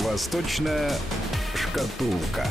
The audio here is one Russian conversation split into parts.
Восточная шкатулка.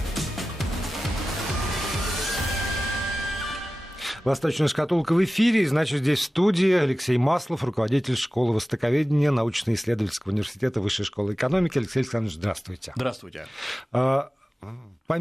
Восточная шкатулка в эфире. Значит, здесь в студии Алексей Маслов, руководитель школы востоковедения научно-исследовательского университета Высшей школы экономики. Алексей Александрович, здравствуйте. Здравствуйте. А,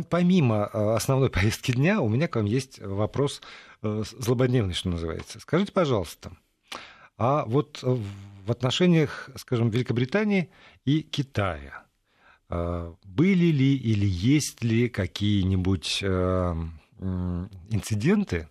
помимо а, основной повестки дня, у меня к вам есть вопрос э, злободневный, что называется. Скажите, пожалуйста, а вот в отношениях, скажем, Великобритании и Китая были ли или есть ли какие-нибудь э, инциденты,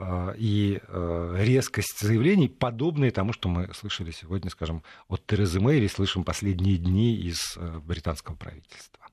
а, и э, резкость заявлений, подобные тому, что мы слышали сегодня, скажем, от Терезы Мэй или слышим последние дни из э, британского правительства.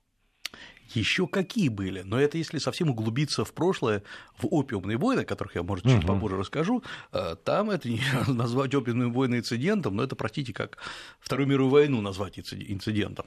Еще какие были, но это если совсем углубиться в прошлое, в опиумные войны, о которых я, может, чуть угу. попозже расскажу, э, там это не назвать опиумные войны инцидентом, но это, простите, как Вторую мировую войну назвать инцидентом.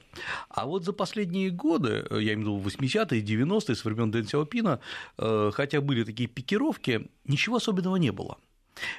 А вот за последние годы, я имею в виду 80-е, 90-е, с времен Дэн Сяопина, э, хотя были такие пикировки, ничего особенного не было.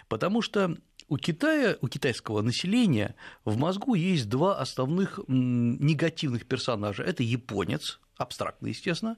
Потому что у Китая, у китайского населения в мозгу есть два основных негативных персонажа. Это японец, абстрактный, естественно,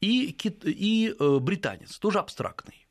и, и э, британец, тоже абстрактный.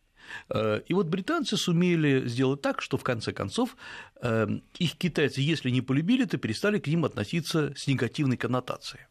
Э, и вот британцы сумели сделать так, что в конце концов э, их китайцы, если не полюбили, то перестали к ним относиться с негативной коннотацией.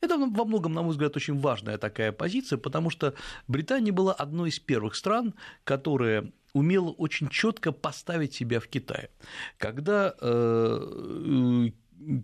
Это во многом, на мой взгляд, очень важная такая позиция, потому что Британия была одной из первых стран, которая умела очень четко поставить себя в Китае. Когда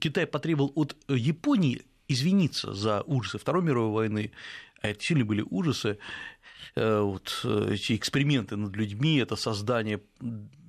Китай потребовал от Японии извиниться за ужасы Второй мировой войны, а это сильно были ужасы, э, вот э, эти эксперименты над людьми, это создание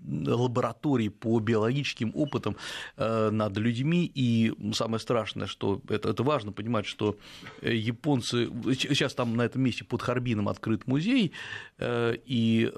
лабораторий по биологическим опытам э, над людьми, и самое страшное, что это, это важно понимать, что японцы, сейчас там на этом месте под Харбином открыт музей, и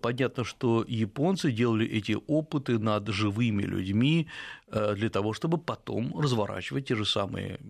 понятно, что японцы делали эти опыты над живыми людьми для того, чтобы потом разворачивать те же самые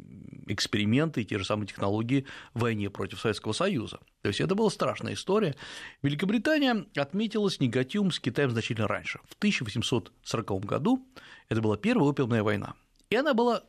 эксперименты и те же самые технологии в войне против Советского Союза. То есть это была страшная история. Великобритания отметилась негативом с Китаем значительно раньше. В 1840 году это была первая опиумная война. И она была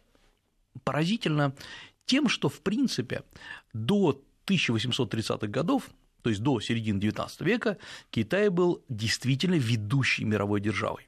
поразительна тем, что, в принципе, до 1830-х годов то есть до середины XIX века, Китай был действительно ведущей мировой державой.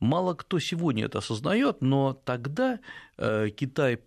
Мало кто сегодня это осознает, но тогда Э, Китай, э,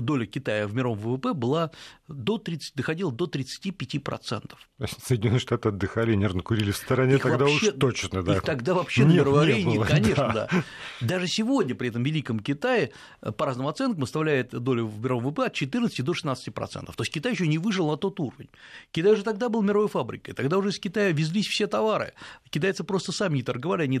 доля Китая в мировом ВВП была до 30, доходила до 35%. Соединенные Штаты отдыхали, нервно курили в стороне, их тогда вообще, уж точно, да. Их тогда вообще Нет, на мировой арене, конечно, да. да. Даже сегодня при этом Великом Китае, э, по разным оценкам, составляет доля в мировом ВВП от 14 до 16%. То есть Китай еще не вышел на тот уровень. Китай уже тогда был мировой фабрикой, тогда уже из Китая везлись все товары. Китайцы просто сами не торговали, они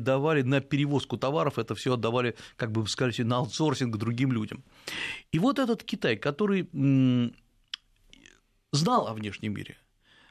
давали на перевозку товаров, это все отдавали, как бы сказали, на аутсорсинг другим людям. И вот этот Китай, который знал о внешнем мире,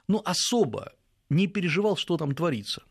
но особо не переживал, что там творится.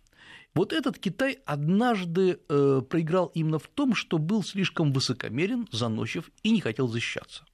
Вот этот Китай однажды э, проиграл именно в том, что был слишком высокомерен, заносчив и не хотел защищаться.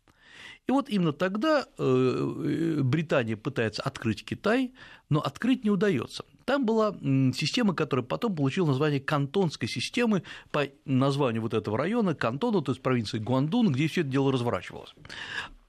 И вот именно тогда э, э, Британия пытается открыть Китай, но открыть не удается. Там была система, которая потом получила название кантонской системы по названию вот этого района, кантона, то есть провинции Гуандун, где все это дело разворачивалось.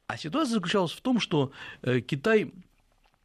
А ситуация заключалась в том, что э, Китай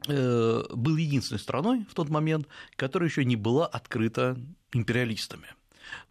был единственной страной в тот момент, которая еще не была открыта империалистами.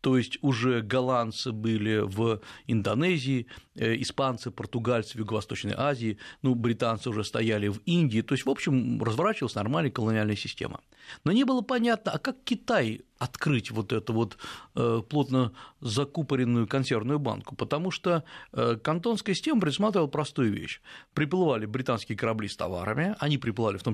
То есть уже голландцы были в Индонезии, э, испанцы, португальцы в Юго-Восточной Азии, ну, британцы уже стояли в Индии. То есть, в общем, разворачивалась нормальная колониальная система. Но не было понятно, а как Китай открыть вот эту вот э, плотно закупоренную консервную банку, потому что э, кантонская система предусматривала простую вещь. Приплывали британские корабли с товарами, они приплывали в том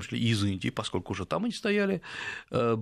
числе и из Индии, поскольку уже там они стояли, э,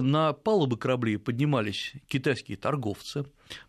на палубы кораблей поднимались китайские торговцы,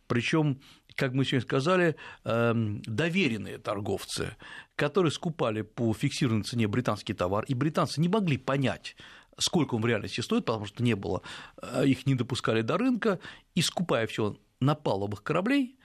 причем как мы сегодня сказали, доверенные торговцы, которые скупали по фиксированной цене британский товар, и британцы не могли понять, сколько он в реальности стоит, потому что не было, э, их не допускали до рынка, и скупая все на палубах кораблей,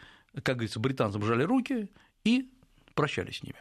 как говорится, британцам жали руки и прощались с ними.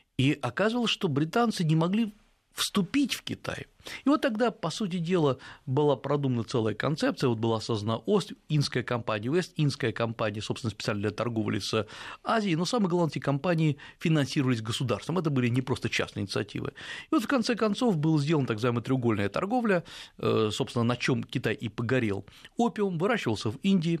И оказывалось, что британцы не могли вступить в Китай. И вот тогда, по сути дела, была продумана целая концепция, вот была создана Ост-Индская компания, Вест-Индская компания, собственно, специально для торговли с Азией, но самые главные эти компании финансировались государством, это были не просто частные инициативы. И вот в конце концов была сделана так называемая треугольная торговля, э, собственно, на чем Китай и погорел. Опиум выращивался в Индии,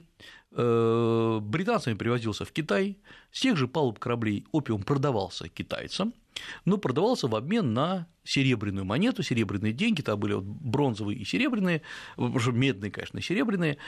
э, британцами привозился в Китай, с тех же палуб кораблей опиум продавался китайцам, но продавался в обмен на серебряную монету, серебряные деньги, там были вот бронзовые и серебряные, медные, конечно, серебряные,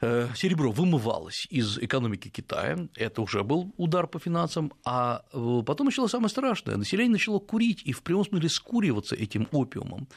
Э, серебро вымывалось из экономики Китая, это уже был удар по финансам, а э, потом началось самое страшное, население начало курить и в прямом смысле скуриваться этим опиумом.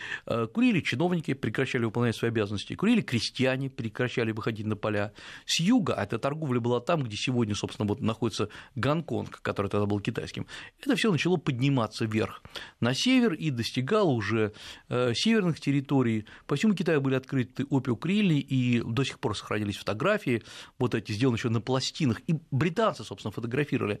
Э, курили чиновники, прекращали выполнять свои обязанности, курили крестьяне, прекращали выходить на поля. С юга, а эта торговля была там, где сегодня, собственно, вот находится Гонконг, который тогда был китайским, это все начало подниматься вверх на север и достигало уже северных территорий. По всему Китаю были открыты опиокрили, и до сих пор сохранились фотографии, вот эти сделаны еще на пластинах, и британцы, собственно, фотографировали,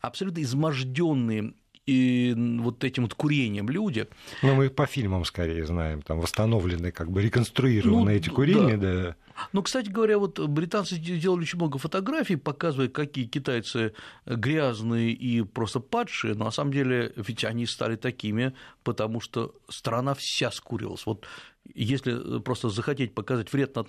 абсолютно изможденные и вот этим вот курением люди. Ну, мы по фильмам скорее знаем, там восстановлены, как бы реконструированы ну, эти курения, да. да. Ну, кстати говоря, вот британцы сделали очень много фотографий, показывая, какие китайцы грязные и просто падшие, но на самом деле ведь они стали такими, потому что страна вся скурилась. Вот если э, просто захотеть показать вред от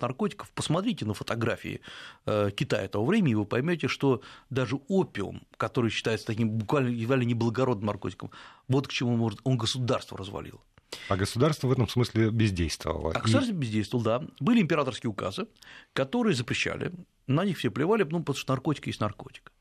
наркотиков, посмотрите на фотографии э, Китая того времени, и вы поймете, что даже опиум, который считается таким буквально ли неблагородным наркотиком, вот к чему может, он государство развалил. А государство в этом смысле бездействовало. А государство бездействовало, да. Были императорские указы, которые запрещали, на них все плевали, ну, потому что наркотик есть наркотик.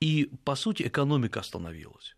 И, по сути, экономика остановилась.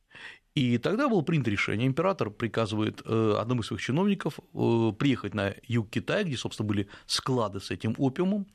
И тогда было принято решение, император приказывает э, одному из своих чиновников э, приехать на юг Китая, где, собственно, были склады с этим опиумом.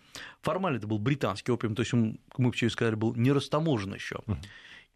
Формально это был британский опиум, то есть он, мы вчера сказали, был не растаможен еще.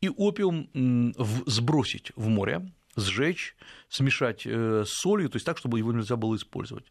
И опиум сбросить в море, сжечь, смешать э, с солью, то есть так, чтобы его нельзя было использовать.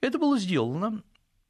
Это было сделано,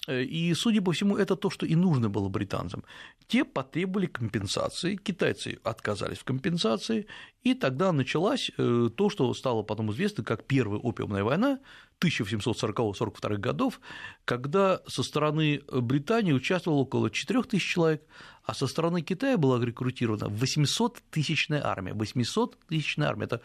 Э, и, судя по всему, это то, что и нужно было британцам. Те потребовали компенсации, китайцы отказались в компенсации, и тогда началась э, то, что стало потом известно как Первая опиумная война 1740-42 годов, когда со стороны Британии участвовало около 4 тысяч человек, а со стороны Китая была рекрутирована 800-тысячная армия. 800-тысячная армия – это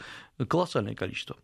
колоссальное количество.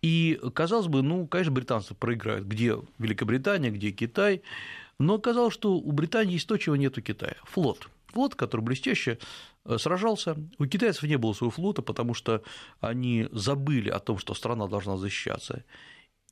И, казалось бы, ну, конечно, британцы проиграют, где Великобритания, где Китай, но оказалось, что у Британии есть то, чего нет у Китая – флот. Флот, который блестяще э, сражался. У китайцев не было своего флота, потому что они забыли о том, что страна должна защищаться.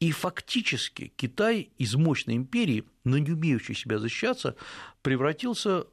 И фактически Китай из мощной империи, но не умеющий себя защищаться, превратился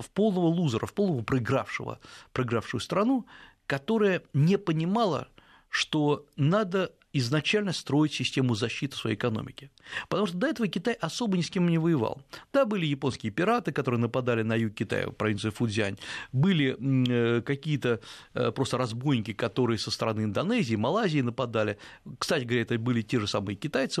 в полного лузера, в полного проигравшего, проигравшую страну, которая не понимала, что надо изначально строить систему защиты своей экономики. Потому что до этого Китай особо ни с кем не воевал. Да, были японские пираты, которые нападали на юг Китая, в провинции Фудзянь, были э, какие-то э, просто разбойники, которые со стороны Индонезии, Малайзии нападали. Кстати говоря, это были те же самые китайцы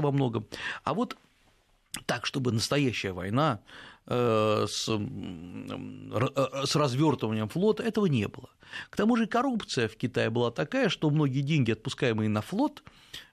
во многом. А вот так, чтобы настоящая война э, с, с развертыванием флота, этого не было. К тому же коррупция в Китае была такая, что многие деньги, отпускаемые на флот,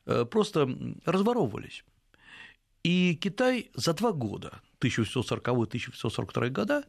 э, просто разворовывались. И Китай за два года, 1840-1842 года,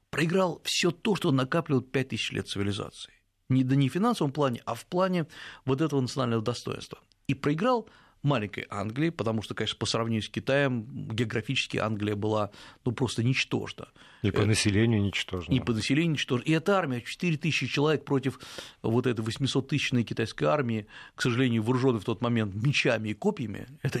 проиграл все то, что накапливал 5000 лет цивилизации. Не, да не в финансовом плане, а в плане вот этого национального достоинства. И проиграл маленькой Англии, потому что, конечно, по сравнению с Китаем географически Англия была ну, просто ничтожна. И по населению ничтожна. И по населению ничтожна. И эта армия, 4 тысячи человек против вот этой 800-тысячной китайской армии, к сожалению, вооруженной в тот момент мечами и копьями, это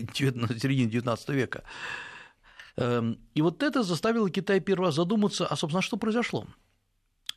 середина 19 века. Эм, и вот это заставило Китай первый раз задуматься, а, собственно, что произошло?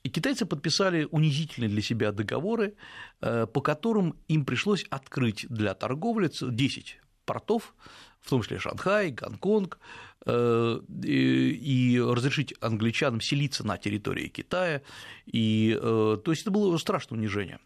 И китайцы подписали унизительные для себя договоры, э, по которым им пришлось открыть для торговли 10 портов, в том числе Шанхай, Гонконг, э, и разрешить англичанам селиться на территории Китая. И, э, то есть это было страшное унижение.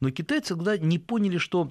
Но китайцы тогда не поняли, что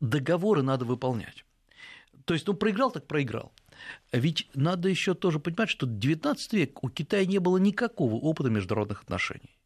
договоры надо выполнять. То есть, ну, проиграл так проиграл. Ведь надо еще тоже понимать, что 19 век у Китая не было никакого опыта международных отношений.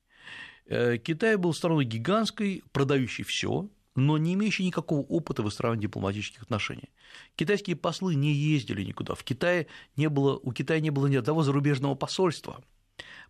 Э, Китай был страной гигантской, продающей все, но не имеющие никакого опыта выстраивания дипломатических отношений. Китайские послы не ездили никуда. В Китае не было, у Китая не было ни одного зарубежного посольства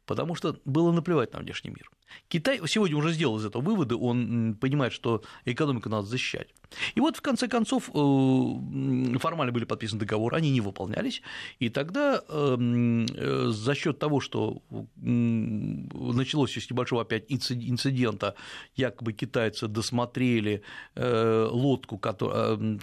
потому что было наплевать на внешний мир. Китай сегодня уже сделал из этого выводы, он понимает, что экономику надо защищать. И вот, в конце концов, э, формально были подписаны договоры, они не выполнялись, и тогда эм, э, за счет того, что началось с небольшого опять инцидента, якобы китайцы досмотрели э, лодку,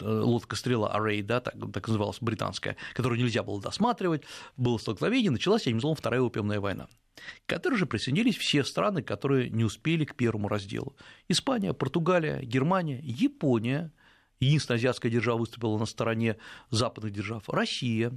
лодка стрела Array, да, так, так называлась британская, которую нельзя было досматривать, было столкновение, началась, я не назову, Вторая опиумная война к которой же присоединились все страны, которые не успели к первому разделу. Испания, Португалия, Германия, Япония, единственная азиатская держава выступила на стороне западных держав, Россия,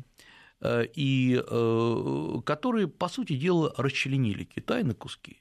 э, и э, которые, по сути дела, расчленили Китай на куски.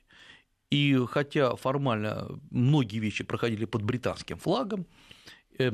И хотя формально многие вещи проходили под британским флагом, э,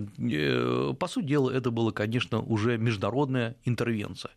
по сути дела, это была, конечно, уже международная интервенция.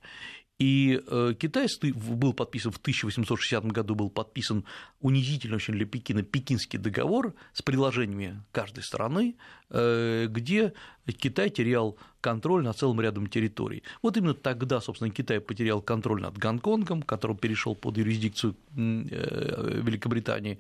И э, Китай был подписан в 1860 году, был подписан унизительно очень для Пекина Пекинский договор с приложениями каждой страны, э, где Китай терял контроль над целым рядом территорий. Вот именно тогда, собственно, Китай потерял контроль над Гонконгом, который перешел под юрисдикцию э, Великобритании.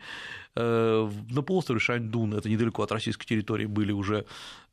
На полуострове Шаньдун, это недалеко от российской территории, были уже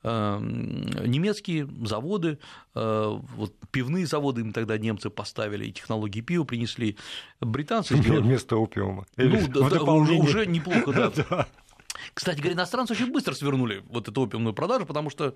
немецкие заводы, вот пивные заводы им тогда немцы поставили, и технологии пива принесли. Британцы сделали... Вместо опиума. Ну, да, уже неплохо, да. Кстати говоря, иностранцы очень быстро свернули вот эту опиумную продажу, потому что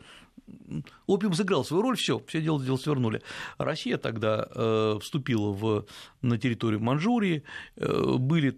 опиум сыграл свою роль, все, все дело, дело свернули. Россия тогда э, вступила в, на территорию Манчжурии, э, были,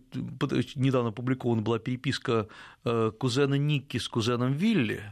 недавно опубликована была переписка э, кузена Никки с кузеном Вилли,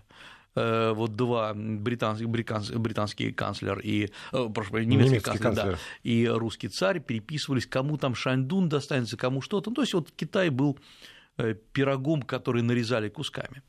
Э, вот два британских, британский канцлер и, э, прошу немецкий, немецкий канцлер, канцлер. Да, и русский царь переписывались, кому там Шаньдун достанется, кому что-то. Ну, то есть вот Китай был э, пирогом, который нарезали кусками.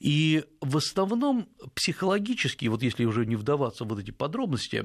И в основном психологически, вот если уже не вдаваться в вот эти подробности,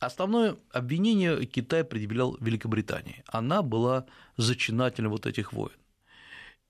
Основное обвинение Китай предъявлял Великобритании. Она была зачинателем вот этих войн.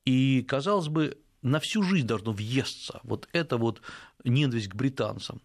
И, казалось бы, на всю жизнь должно въесться вот это вот ненависть к британцам.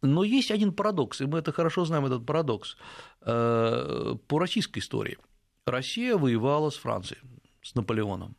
Но есть один парадокс, и мы это хорошо знаем, этот парадокс. Э, по российской истории Россия воевала с Францией, с Наполеоном.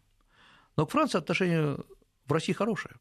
Но к Франции отношение в России хорошее.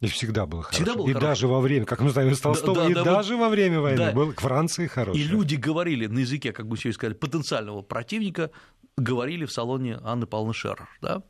И всегда было всегда хорошо. Было и хорошо. даже во время, как мы знаем из Толстого, да, да, и да, даже вот, во время войны да. был к Франции хороший. И люди говорили на языке, как бы сказали, потенциального противника, говорили в салоне Анны Павловны Шерр. Да?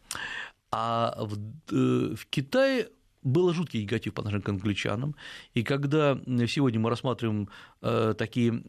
А в, э, в Китае был жуткий негатив по отношению к англичанам, и когда сегодня мы рассматриваем э, такие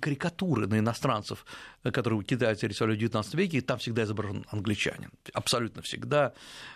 карикатуры на иностранцев, которые китайцы рисовали в XIX веке, там всегда изображен англичанин, абсолютно всегда,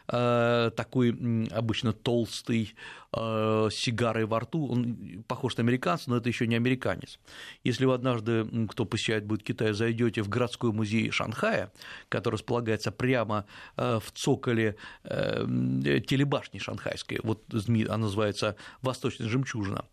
э, такой обычно толстый, э, с сигарой во рту, он похож на американца, но это еще не американец. Если вы однажды, кто посещает будет Китай, зайдете в городской музей Шанхая, который располагается прямо в цоколе телебашни шанхайской, вот она называется «Восточная жемчужина»,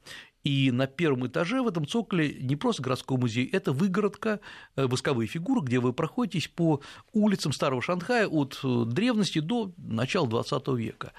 и на первом этаже в этом цоколе не просто городской музей, это выгородка, э, восковые фигуры, где вы проходитесь по улицам Старого Шанхая от э, древности до начала XX века.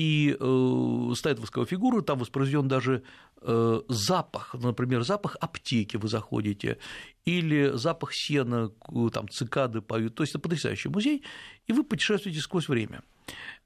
И э, стоят восковые фигуры, там воспроизведен даже э, запах, например, запах аптеки вы заходите, или запах сена, там цикады поют, то есть это потрясающий музей, и вы путешествуете сквозь время.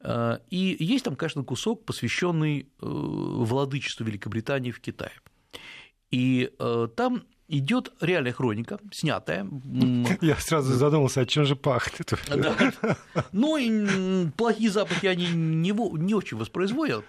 Э, и есть там, конечно, кусок, посвященный э, владычеству Великобритании в Китае. И э, там идет реальная хроника, снятая. Я сразу задумался, о чем же пахнет. Да. Ну, и плохие запахи они не, не очень воспроизводят,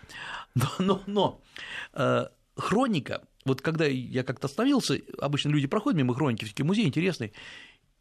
но, но, но хроника, вот когда я как-то остановился, обычно люди проходят мимо хроники, все музей интересный,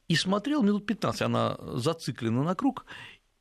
и смотрел минут 15, она зациклена на круг,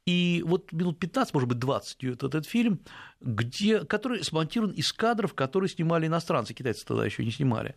и вот минут 15, может быть, 20 идет этот фильм, где, который смонтирован из кадров, которые снимали иностранцы, китайцы тогда еще не снимали.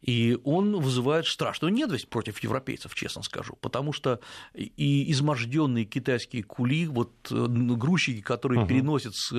И он вызывает страшную ненависть против европейцев, честно скажу, потому что и изможденные китайские кули, вот э, грузчики, которые uh-huh. переносят с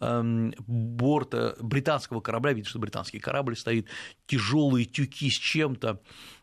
э, борта британского корабля, видно, что британский корабль стоит, тяжелые тюки с чем-то,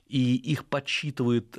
и их подсчитывает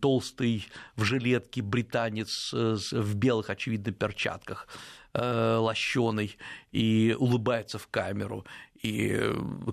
толстый в жилетке британец в белых, очевидно, перчатках э, лощеный и улыбается в камеру. И,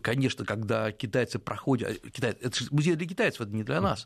конечно, когда китайцы проходят, Китай, это же музей для китайцев, это не для нас,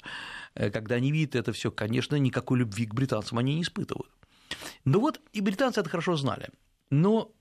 когда они видят это все, конечно, никакой любви к британцам они не испытывают. Ну вот, и британцы это хорошо знали. Но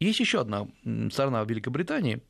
есть еще одна сторона Великобритании.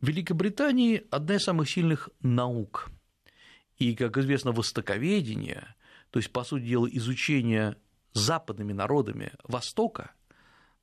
В Великобритании одна из самых сильных наук. И, как известно, востоковедение, то есть, по сути дела, изучение западными народами Востока,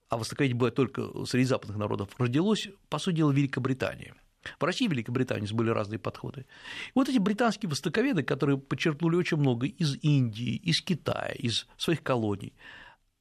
а востоковедение бывает только среди западных народов, родилось, по сути дела, в Великобритании. В России и Великобритании были разные подходы. И вот эти британские востоковеды, которые подчеркнули очень много из Индии, из Китая, из своих колоний,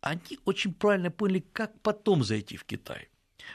они очень правильно поняли, как потом зайти в Китай.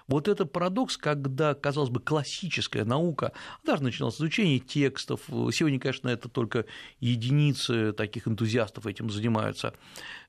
Вот это парадокс, когда, казалось бы, классическая наука, даже начиналось изучение текстов, сегодня, конечно, это только единицы таких энтузиастов этим занимаются,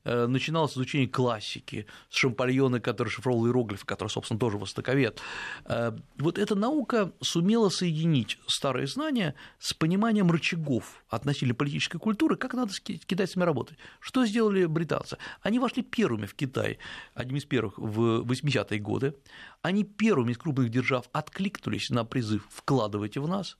начиналось изучение классики, с Шампальона, который шифровал иероглифы, который, собственно, тоже востоковед. Э, вот эта наука сумела соединить старые знания с пониманием рычагов относительно политической культуры, как надо с китайцами работать. Что сделали британцы? Они вошли первыми в Китай, одним из первых в 80-е годы, они первыми из крупных держав откликнулись на призыв «вкладывайте в нас»,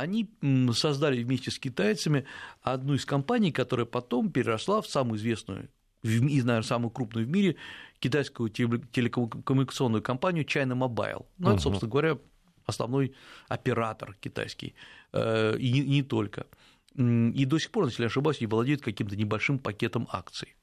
они создали вместе с китайцами одну из компаний, которая потом переросла в самую известную и, наверное, самую крупную в мире китайскую телекоммуникационную компанию China Mobile. Ну, это, собственно говоря, основной оператор китайский, э, и не только. И до сих пор, если я ошибаюсь, не владеет каким-то небольшим пакетом акций.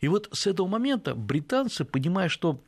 И вот с этого момента британцы, понимая, что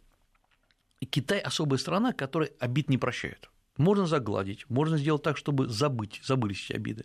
Китай особая страна, которая обид не прощает. Можно загладить, можно сделать так, чтобы забыть, забылись эти обиды.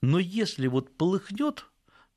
Но если вот полыхнет,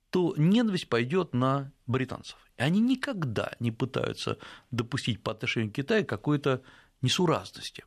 то ненависть пойдет на британцев. И они никогда не пытаются допустить по отношению к Китаю какой-то несуразности.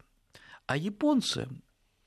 А японцы,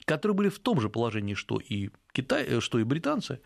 которые были в том же положении, что и, Китай, что и британцы,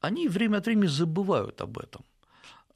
они время от времени забывают об этом.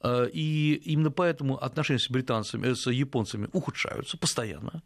Э, и именно поэтому отношения с британцами, с японцами ухудшаются постоянно,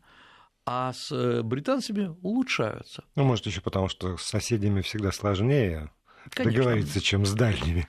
а с э, британцами улучшаются. Ну, может, еще потому, что с соседями всегда сложнее Конечно. договориться, чем с дальними.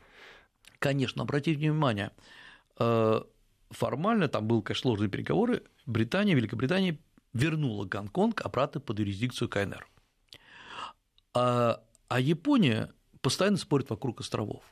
Конечно, обратите внимание, э, формально там был, конечно, сложные переговоры, Британия, Великобритания вернула Гонконг обратно под юрисдикцию КНР. А, а Япония постоянно спорит вокруг островов.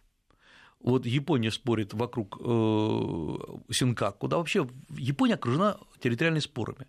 Вот Япония спорит вокруг э, Синкак, куда вообще Япония окружена территориальными спорами.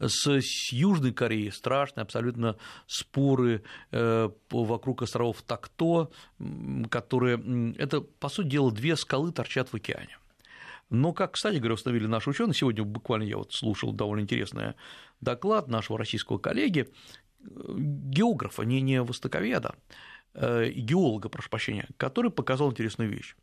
С, Южной Кореей страшные абсолютно споры э, вокруг островов Такто, которые это, по сути дела, две скалы торчат в океане. Но, как, кстати говоря, установили наши ученые, сегодня буквально я вот слушал довольно интересный доклад нашего российского коллеги, э, географа, не, не востоковеда, Э, геолога, прошу прощения, который показал интересную вещь.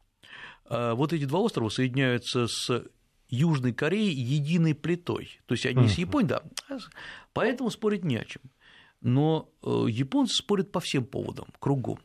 Вот эти два острова соединяются с Южной Кореей единой плитой. То есть они с Японией, да, поэтому спорить не о чем. Но э, японцы спорят по всем поводам, кругом.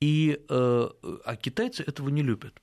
И, а китайцы этого не любят.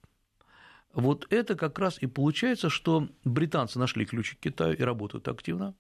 Вот это как раз и получается, что британцы нашли ключи к Китаю и работают активно.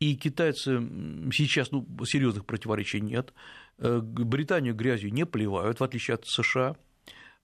И китайцы сейчас ну, серьезных противоречий нет. Э, Британию грязью не поливают, в отличие от США.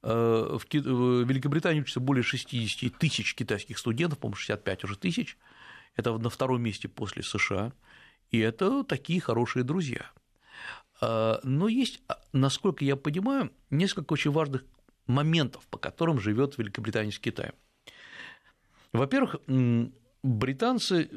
Э, в Великобритании учатся более 60 тысяч китайских студентов, по-моему, 65 уже тысяч. Это на втором месте после США. И это такие хорошие друзья. Э, но есть, насколько я понимаю, несколько очень важных моментов, по которым живет Великобритания с Китаем. Во-первых, британцы,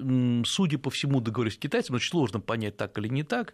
судя по всему, договорились с китайцами, очень сложно понять, так или не так,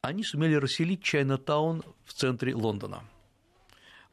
они сумели расселить Чайна-таун в центре Лондона,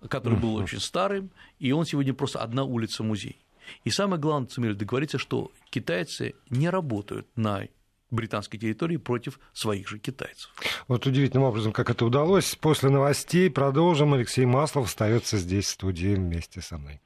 который был очень старым, и он сегодня просто одна улица музей. И самое главное, сумели договориться, что китайцы не работают на британской территории против своих же китайцев. Вот удивительным образом, как это удалось. После новостей продолжим. Алексей Маслов остается здесь в студии вместе со мной.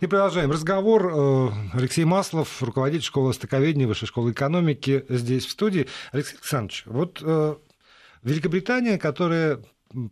И продолжаем разговор. Э, Алексей Маслов, руководитель школы востоковедения Высшей школы экономики, здесь в студии. Алексей Александрович, вот э, Великобритания, которая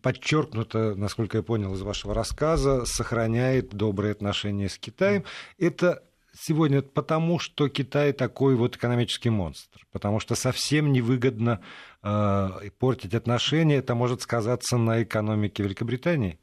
подчеркнуто, насколько я понял из вашего рассказа, сохраняет добрые отношения с Китаем. Это сегодня потому, что Китай такой вот экономический монстр, потому что совсем невыгодно э, портить отношения, это может сказаться на экономике Великобритании?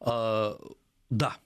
А, да,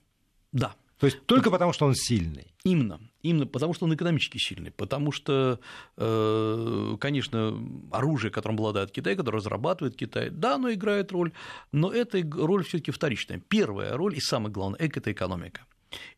да. То есть только потому, что он сильный. Именно, именно потому, что он экономически сильный, потому что, э, конечно, оружие, которым обладает Китай, которое разрабатывает Китай, да, оно играет роль, но эта роль все таки вторичная. Первая роль и самое главное – это экономика.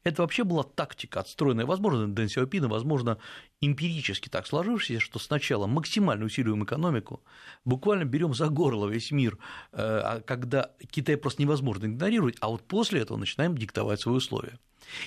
Это вообще была тактика, отстроенная, возможно, Дэн Сяопина, возможно, эмпирически так сложившаяся, что сначала максимально усиливаем экономику, буквально берем за горло весь мир, э, а когда Китай просто невозможно игнорировать, а вот после этого начинаем диктовать свои условия.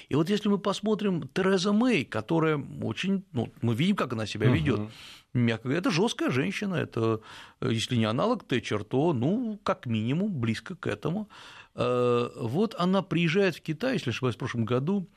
И вот если мы посмотрим Тереза Мэй, которая очень, ну, мы видим, как она себя ведет, угу. мягко говоря, это жесткая женщина, это, э, если не аналог Тэтчер, то, ну, как минимум, близко к этому. Э, вот она приезжает в Китай, если ошибаюсь, в прошлом году,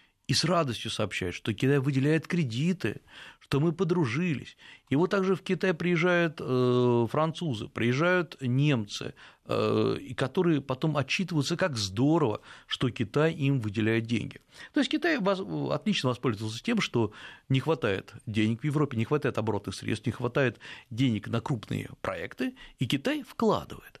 и с радостью сообщает, что Китай выделяет кредиты, что мы подружились. И вот также в Китай приезжают э, французы, приезжают немцы, э, которые потом отчитываются, как здорово, что Китай им выделяет деньги. То есть Китай отлично воспользовался тем, что не хватает денег в Европе, не хватает оборотных средств, не хватает денег на крупные проекты, и Китай вкладывает.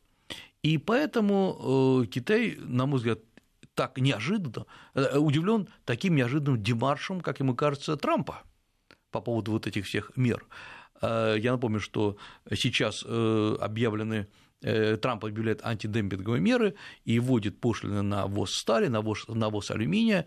И поэтому э, Китай, на мой взгляд, так неожиданно, э, удивлен таким неожиданным демаршем, как ему кажется, Трампа по поводу вот этих всех мер. Э, я напомню, что сейчас объявлены Трамп объявляет антидемпинговые меры и вводит пошлины на ввоз стали, на ввоз, на ввоз алюминия,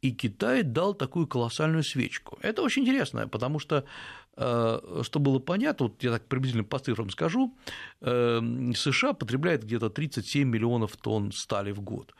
и Китай дал такую колоссальную свечку. Это очень интересно, потому что что было понятно, вот я так приблизительно по цифрам скажу, э, США потребляет где-то 37 миллионов тонн стали в год.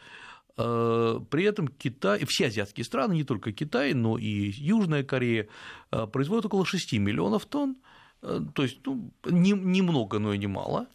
Э, при этом Китай, все азиатские страны, не только Китай, но и Южная Корея, производят около 6 миллионов тонн, то есть ну, немного, но и немало.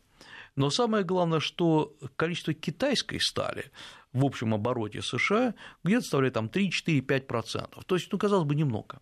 Но самое главное, что количество китайской стали в общем обороте США где-то составляет там 3-4-5%. То есть, ну, казалось бы, немного.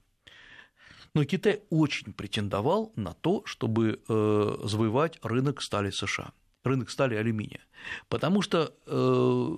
Но Китай очень претендовал на то, чтобы э, завоевать рынок стали США, рынок стали алюминия. Потому что, э,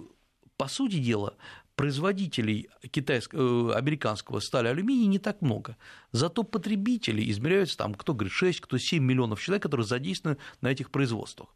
по сути дела, производителей китайского, э, американского стали алюминия не так много. Зато потребители измеряются там, кто говорит 6, кто 7 миллионов человек, которые задействованы на этих производствах.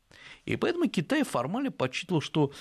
И поэтому Китай формально подсчитывал, что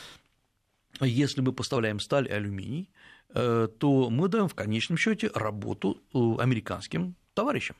если мы поставляем сталь и алюминий, то мы даем в конечном счете работу американским товарищам.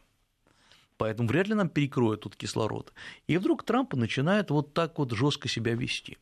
Поэтому вряд ли нам перекроют тут кислород. И вдруг Трамп начинает вот так вот жестко себя вести.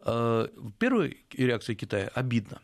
Э, первая реакция Китая обидно.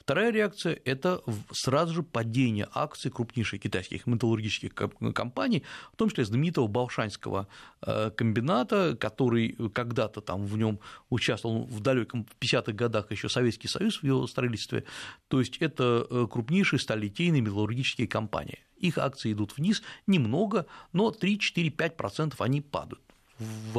Вторая реакция – это сразу же падение акций крупнейших китайских металлургических компаний, в том числе знаменитого Баушанского э, комбината, который когда-то там в нем участвовал в далеком 50-х годах еще Советский Союз в его строительстве. То есть это э, крупнейшие сталелитейные металлургические компании. Их акции идут вниз немного, но 3-4-5% они падают. В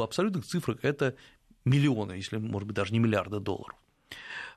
абсолютных цифрах это миллионы, если, может быть, даже не миллиарды долларов.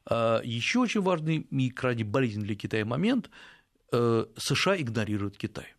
А, Еще очень важный и крайне болезненный для Китая момент э, – США игнорируют Китай.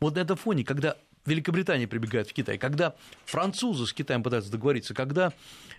Вот на этом фоне, когда Великобритания прибегает в Китай, когда французы с Китаем пытаются договориться, когда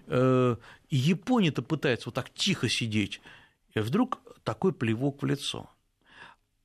э, Япония-то пытается вот так тихо сидеть, и вдруг такой плевок в лицо.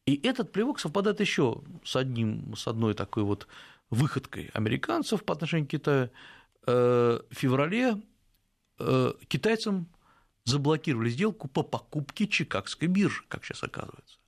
И этот плевок совпадает еще с, одним, с одной такой вот выходкой американцев по отношению к Китаю. Э, в феврале китайцам заблокировали сделку по покупке Чикагской биржи, как сейчас оказывается.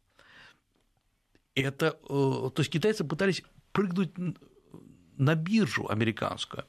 Это, э, то есть китайцы пытались прыгнуть на биржу американскую,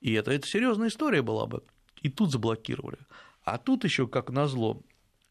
и это, это серьезная история была бы, и тут заблокировали. А тут еще, как назло,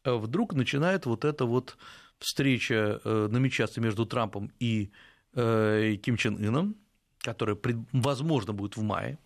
вдруг начинает вот эта вот встреча э, намечаться между Трампом и э, Ким Чен Ыном, которая, возможно, будет в мае,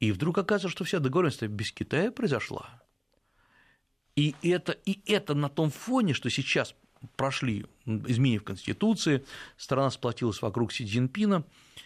и вдруг оказывается, что вся договоренность без Китая произошла. И это, и это на том фоне, что сейчас прошли изменения в Конституции, страна сплотилась вокруг Си Цзиньпина.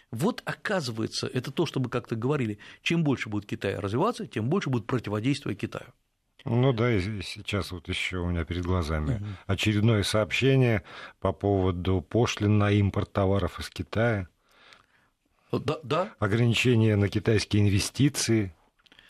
Вот оказывается, это то, что мы как-то говорили, чем больше будет Китай развиваться, тем больше будет противодействие Китаю. Ну да, и сейчас вот еще у меня перед глазами угу. очередное сообщение по поводу пошлин на импорт товаров из Китая. Да, да. Ограничения на китайские инвестиции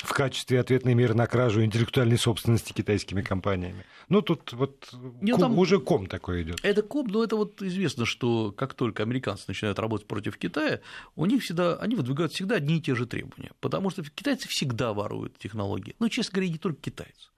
в качестве ответной меры на кражу интеллектуальной собственности китайскими компаниями. Ну, тут вот Нет, ком, там... уже ком такой идет. Это ком, но это вот известно, что как только американцы начинают работать против Китая, у них всегда, они выдвигают всегда одни и те же требования, потому что китайцы всегда воруют технологии. Ну, честно говоря, не только китайцы.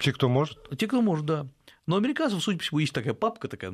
Те, кто может? Те, кто может, да. Но американцев, судя по всему, есть такая папка, такая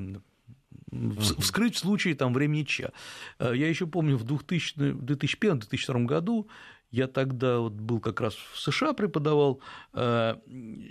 вскрыть в случае там, времени Ча. Э, я еще помню, в 2001-2002 году я тогда вот был как раз в США преподавал, э,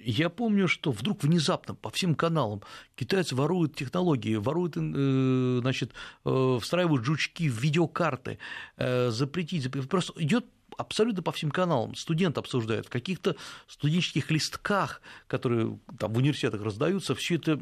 я помню, что вдруг внезапно по всем каналам китайцы воруют технологии, воруют, э, значит, встраивают жучки в видеокарты, запретить, просто идет абсолютно по всем каналам. Студент обсуждает в каких-то студенческих листках, которые там в университетах раздаются, все это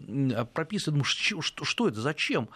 прописано. Думаю, что, что это, зачем?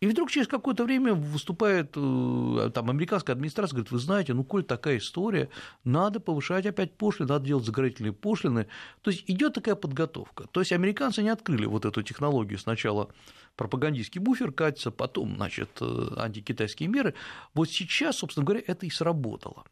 И вдруг через какое-то время выступает э, там, американская администрация, говорит, вы знаете, ну, коль такая история, надо повышать опять пошлины, надо делать заградительные пошлины. То есть идет такая подготовка. То есть американцы не открыли вот эту технологию. Сначала пропагандистский буфер катится, потом, значит, э, антикитайские меры. Вот сейчас, собственно говоря, это и сработало.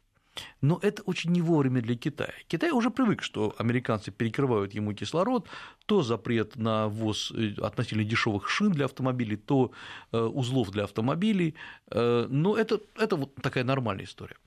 Но это очень не вовремя для Китая. Китай уже привык, что американцы перекрывают ему кислород, то запрет на ввоз э, относительно дешевых шин для автомобилей, то э, узлов для автомобилей. Э, но это, это вот такая нормальная история.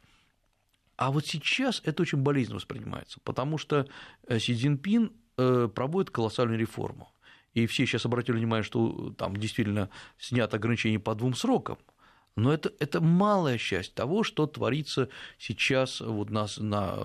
А вот сейчас это очень болезненно воспринимается, потому что Си Цзиньпин проводит колоссальную реформу. И все сейчас обратили внимание, что там действительно снято ограничение по двум срокам – но это, это малая часть того, что творится сейчас вот нас на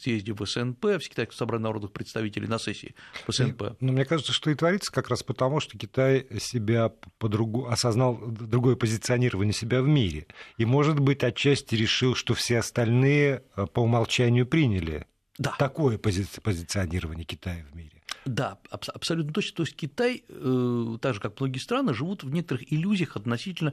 съезде в СНП, в Китайском собрании народных представителей на сессии в СНП. Но ну, мне кажется, что и творится как раз потому, что Китай себя по-другому осознал другое позиционирование себя в мире. И, может быть, отчасти решил, что все остальные э, по умолчанию приняли да. такое пози позиционирование Китая в мире. Да, абсолютно точно. То есть Китай, э, так же как многие страны, живут в некоторых иллюзиях относительно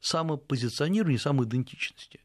самопозиционирования, самоидентичности.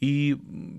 И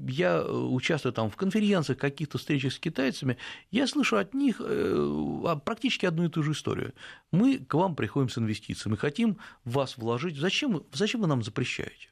я э, участвую там в конференциях, каких-то встречах с китайцами, я слышу от них э, практически одну и ту же историю. Мы к вам приходим с инвестициями, хотим вас вложить. Зачем, зачем вы нам запрещаете?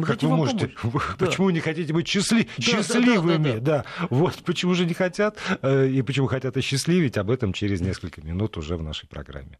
Мы как вы можете? Помочь. Почему да. не хотите быть счастлив... да, счастливыми? Да, да, да, да. вот почему же не хотят э, и почему хотят осчастливить, об этом через несколько минут уже в нашей программе.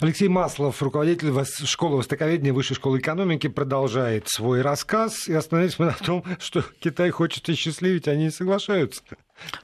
Алексей Маслов, руководитель школы востоковедения Высшей школы экономики, продолжает свой рассказ. И остановились мы на том, что Китай хочет осчастливить, они не соглашаются.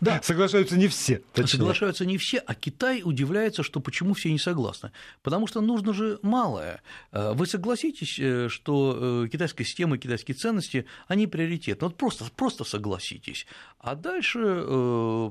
Да. Соглашаются не все. Точнее. Соглашаются не все, а Китай удивляется, что почему все не согласны. Потому что нужно же малое. Э, вы согласитесь, э, что э, китайская система и китайские ценности, они приоритетны. Вот просто, просто согласитесь. А дальше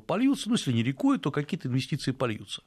польются, ну, если не рекой, то какие-то инвестиции польются.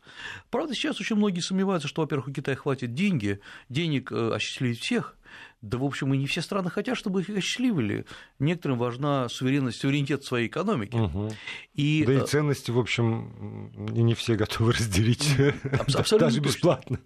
Правда, сейчас очень многие сомневаются, что, во-первых, у Китая хватит деньги, денег осчастливить всех, да, в общем, и не все страны хотят, чтобы их осчастливили. Некоторым важна суверенность, суверенитет своей экономики. Угу. И... Да и э, ценности, в общем, не все готовы разделить, Абсолютно даже бесплатно.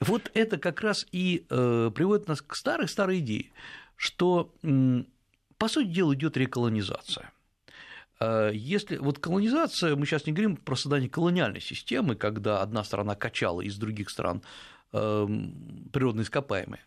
Вот это как раз и э, приводит нас к старой-старой идее, что, по сути дела, идет реколонизация. Э, если вот колонизация, мы сейчас не говорим про создание колониальной системы, когда одна страна качала из других стран природные ископаемые,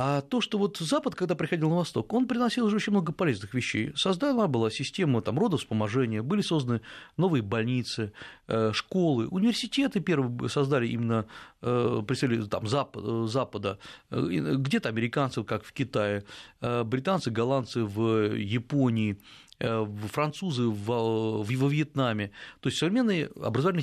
а то, что вот Запад, когда приходил на Восток, он приносил уже очень много полезных вещей. Создана была система там, родовспоможения, были созданы новые больницы, э, школы, университеты первые создали именно э, представители там, Запада, э, где-то американцев, как в Китае, британцы, голландцы в Японии, французы во Вьетнаме. То есть современная образовательная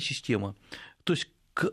система. То есть к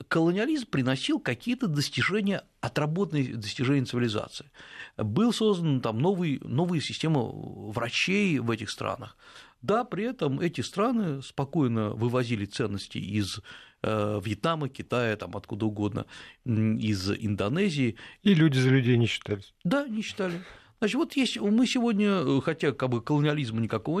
колониализм приносил какие-то достижения, отработанные достижения цивилизации. Был создан там новый, новая система врачей в этих странах. Да, при этом эти страны спокойно вывозили ценности из э, Вьетнама, Китая, там откуда угодно, из Индонезии. И люди за людей не считались. Да, не считали. Значит, вот есть, мы сегодня, э, хотя как бы колониализма никакого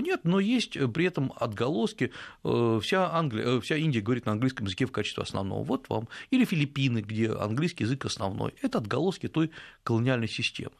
нет, но есть э, при этом отголоски, э, вся, Англия, вся Индия говорит на английском языке в качестве основного, вот вам, или Филиппины, где английский язык основной, это отголоски той колониальной системы.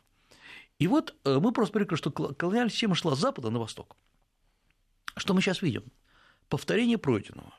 И вот мы просто привыкли, что колониальная система шла с запада на восток. Что мы сейчас видим? Повторение пройденного.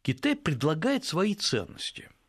Китай предлагает свои ценности –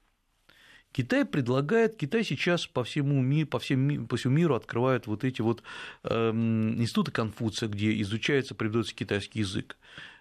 Китай предлагает, Китай сейчас по всему миру, по, всем, по всему миру открывает вот эти вот э, институты Конфуция, где изучается, преподается китайский язык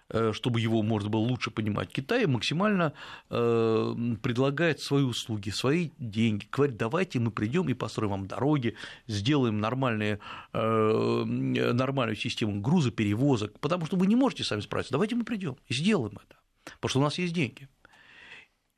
э, чтобы его можно было лучше понимать. Китай максимально э, предлагает свои услуги, свои деньги, говорит, давайте мы придем и построим вам дороги, сделаем нормальные, э, нормальную систему грузоперевозок, потому что вы не можете сами справиться, давайте мы придем и сделаем это, потому что у нас есть деньги.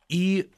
И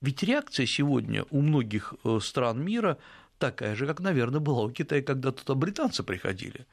ведь реакция сегодня у многих э, стран мира такая же, как, наверное, была у Китая, когда туда британцы приходили.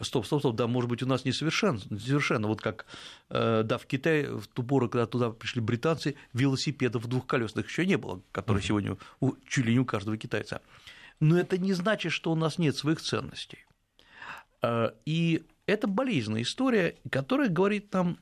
Стоп, стоп, стоп, да, может быть, у нас несовершенно, совершенно, вот как, э, да, в Китае в ту пору, когда туда пришли британцы, велосипедов двухколесных еще не было, которые mm-hmm. сегодня у, чуть ли не у каждого китайца. Но это не значит, что у нас нет своих ценностей. Э, и это болезненная история, которая говорит нам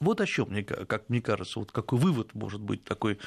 вот о чем, как мне кажется, вот какой вывод может быть такой,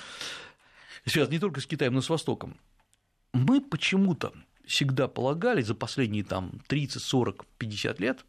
связан не только с Китаем, но и с Востоком. Мы почему-то всегда полагали за последние там 30, 40, 50 лет,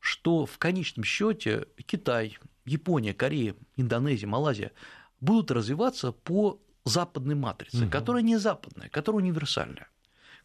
что в конечном счете Китай, Япония, Корея, Индонезия, Малайзия будут развиваться по западной матрице, угу. которая не западная, которая универсальная.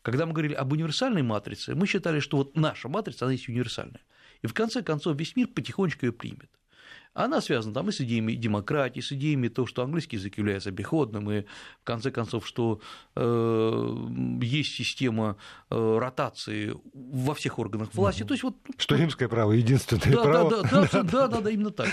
Когда мы говорили об универсальной матрице, мы считали, что вот наша матрица, она есть универсальная. И в конце концов весь мир потихонечку ее примет. Она связана там и с идеями демократии, с идеями того, что английский язык является обиходным, и в конце концов, что э, есть система э, ротации во всех органах власти. То есть, вот, что римское право единственное да, право. Да, да, да, да, да, да, именно так.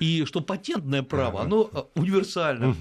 И что патентное право, оно э, универсально.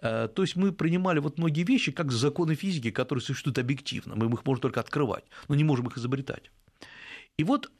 Э, то есть мы принимали вот многие вещи как законы физики, которые существуют объективно, мы их можем только открывать, но не можем их изобретать. И вот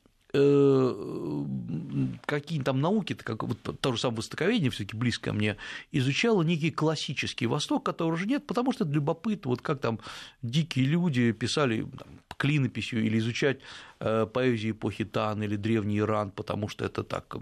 какие там науки, как вот то же самое востоковедение, все таки близко мне, изучало некий классический Восток, которого уже нет, потому что это любопытно, вот как там дикие люди писали там, клинописью или изучать э, поэзию эпохи Тан или древний Иран, потому что это так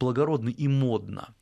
благородно и модно.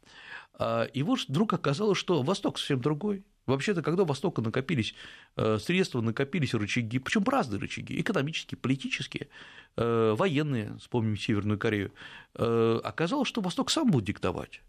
А, и вот вдруг оказалось, что Восток совсем другой, Вообще-то, когда у Востока накопились э, средства, накопились рычаги, причем разные рычаги, экономические, политические, э, военные, вспомним Северную Корею, э, оказалось, что Восток сам будет диктовать.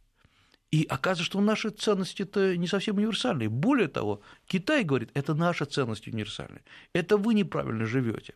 И оказывается, что наши ценности это не совсем универсальные. Более того, Китай говорит, это наши ценности универсальные, это вы неправильно живете.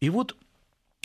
И вот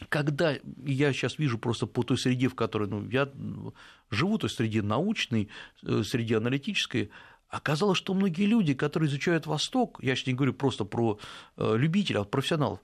когда я сейчас вижу просто по той среде, в которой ну, я живу, то есть среде научной, среде аналитической, Оказалось, что многие люди, которые изучают Восток, я сейчас не говорю просто про э, любителей, а профессионалов,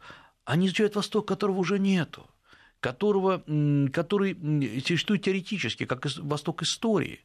они изучают Восток, которого уже нету, которого, который существует теоретически, как Восток истории.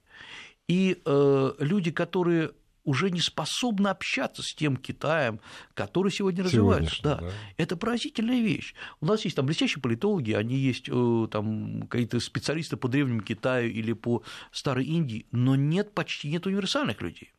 И э, люди, которые уже не способны общаться с тем Китаем, который сегодня развивается. Да. да. Это поразительная вещь. У нас есть там блестящие политологи, они есть э, там какие-то специалисты по древнему Китаю или по старой Индии, но нет почти нет универсальных людей.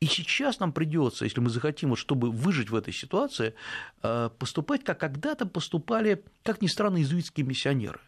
И сейчас нам придется, если мы захотим, чтобы выжить в этой ситуации, э, поступать, как когда-то поступали, как ни странно, иезуитские миссионеры.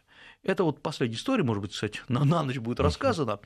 Это вот последняя история, может быть, кстати, на, на ночь будет рассказана,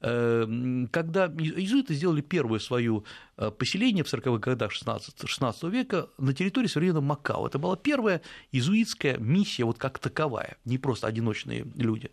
э, когда иезуиты сделали первое свое э, поселение в 40-х годах 16, 16 века на территории современного Макао. Это была первая иезуитская миссия вот как таковая, не просто одиночные люди.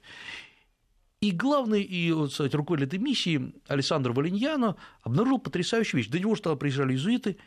И главный и, кстати, руководитель этой миссии Александр Валиньяно обнаружил потрясающую вещь. До него что приезжали иезуиты,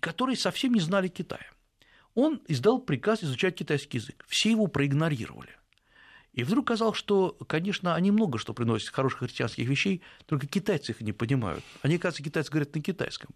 которые совсем не знали Китая. Он издал приказ изучать китайский язык. Все его проигнорировали. И вдруг казалось, что, конечно, они много что приносят хороших христианских вещей, только китайцы их не понимают. Они, кажется, китайцы говорят на китайском.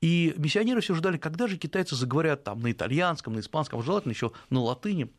И миссионеры все ждали, когда же китайцы заговорят там на итальянском, на испанском, желательно еще на латыни.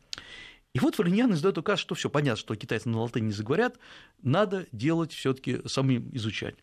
И вот Валиньян издает указ, что все понятно, что китайцы на латыни не заговорят, надо делать все-таки самим изучать.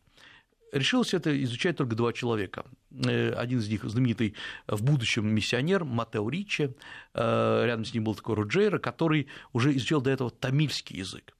Решилось это изучать только два человека. Э, один из них знаменитый в будущем миссионер Матео Ричи, э, рядом с ним был такой Роджейра, который уже изучал до этого тамильский язык.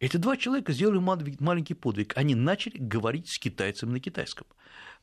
Эти два человека сделали маленький подвиг. Они начали говорить с китайцами на китайском.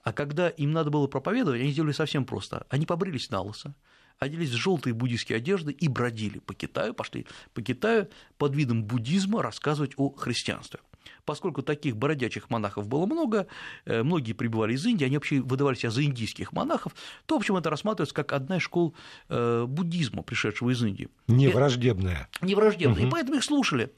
А когда им надо было проповедовать, они сделали совсем просто. Они побрились на лысо, оделись в желтые буддийские одежды и бродили по Китаю, пошли по Китаю под видом буддизма рассказывать о христианстве. Поскольку таких бродячих монахов было много, э, многие прибывали из Индии, они вообще выдавали себя за индийских монахов, то, в общем, это рассматривается как одна из школ э, буддизма, пришедшего из Индии. Невраждебная. Невраждебная. Угу. И поэтому их слушали.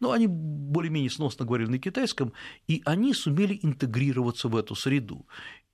Но они более-менее сносно говорили на китайском, и они сумели интегрироваться в эту среду.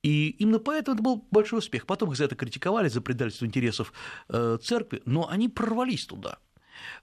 И именно поэтому это был большой успех. Потом их за это критиковали, за предательство интересов э, церкви, но они прорвались туда.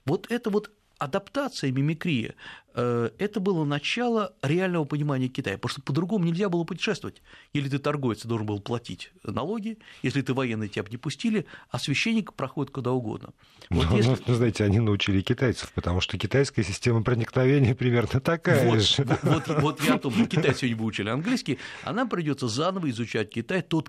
Вот это вот адаптация, мимикрия э, – это было начало реального понимания Китая, потому что по-другому нельзя было путешествовать. Или ты торговец, ты должен был платить налоги, если ты военный, тебя бы не пустили, а священник проходит куда угодно. Вот ну, если... ну, знаете, они научили китайцев, потому что китайская система проникновения примерно такая вот, же. Вот, вот я о том, что китайцы сегодня выучили английский, а нам придется заново изучать Китай, тот,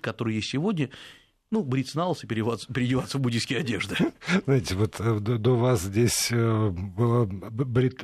который есть сегодня, ну, бриться на лысо и переодеваться в буддийские одежды. Знаете, вот э, до вас здесь э, была брит...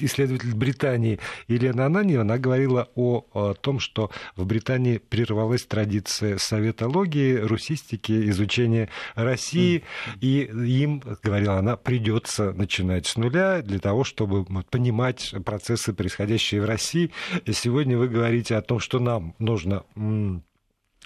исследователь Британии Елена Ананьева, она говорила о, о том, что в Британии прервалась традиция советологии, русистики, изучения России, mm. и им, говорила она, придется начинать с нуля для того, чтобы понимать процессы, происходящие в России. И сегодня вы говорите о том, что нам нужно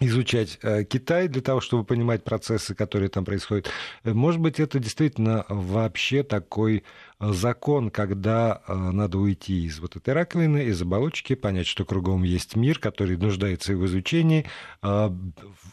изучать э, Китай для того, чтобы понимать процессы, которые там происходят. Э, может быть, это действительно вообще такой закон, когда э, надо уйти из вот этой раковины, из оболочки, понять, что кругом есть мир, который нуждается в изучении, э,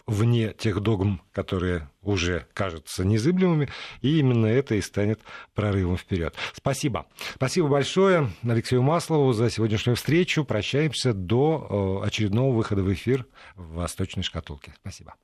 вне тех догм, которые уже кажутся незыблемыми, и именно это и станет прорывом вперед. Спасибо. Спасибо большое Алексею Маслову за сегодняшнюю встречу. Прощаемся до э, очередного выхода в эфир в «Восточной шкатулке». Спасибо.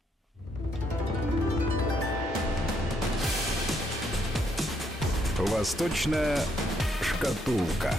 Восточная шкатулка.